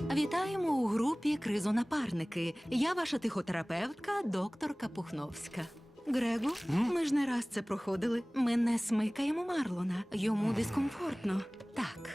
Вітаємо у групі Кризонапарники. Я ваша тихотерапевтка, докторка Пухновська. Грегу, ми ж не раз це проходили. Ми не смикаємо Марлона. Йому дискомфортно. Так.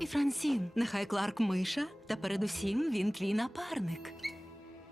І Франсін, нехай Кларк миша, та передусім він твій напарник.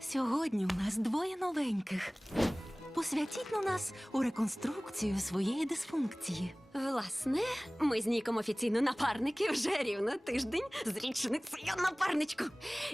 Сьогодні у нас двоє новеньких. Посвятіть на нас у реконструкцію своєї дисфункції. Власне, ми з Ніком офіційно напарники вже рівно тиждень з річницею напарничку.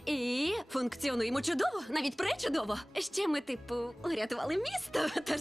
І функціонуємо чудово, навіть пречудово. Ще ми, типу, урятували місто, тож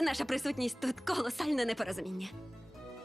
наша присутність тут колосальне непорозуміння.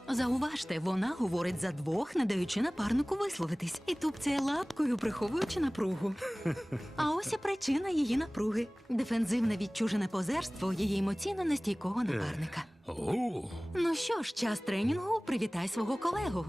Зауважте, вона говорить за двох, не даючи напарнику висловитись, і тупцяє лапкою, приховуючи напругу. А ось і причина її напруги: дефензивне відчужене позерство її емоційно нестійкого напарника. О, Ну що ж, час тренінгу, привітай свого колегу.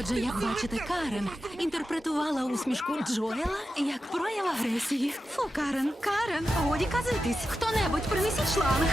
Отже, як бачите, Карен інтерпретувала усмішку Джоела як прояв агресії. Фу, Карен, Карен, годі казитись. Хто-небудь принесіть шланг.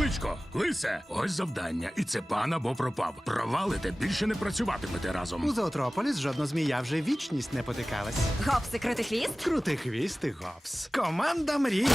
Кроличко, лисе, ось завдання. І це пан або пропав. Провалите, більше не працюватимете разом. У. Зоотрополіс жодна змія вже вічність не потикалась. Гопси крути хвіст. Крутий хвіст і гопс. Команда мрій.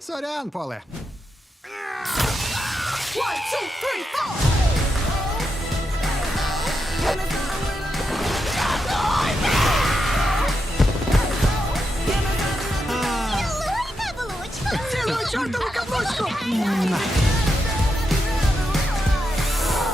Сорян, поле.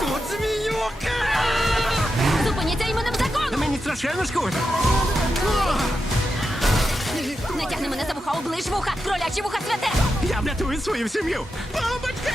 Тут зміюка! Зупиніться іменем закону! Мені страшенно шкода. Не тягни мене за вуха, оближ вуха, кролячі вуха святе! Я врятую свою сім'ю. Бомбочка!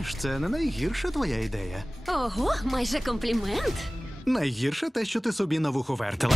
Знаєш, це не найгірша твоя ідея. Ого, майже комплімент. Найгірше те, що ти собі на вухо вертила.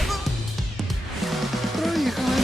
Проїхали.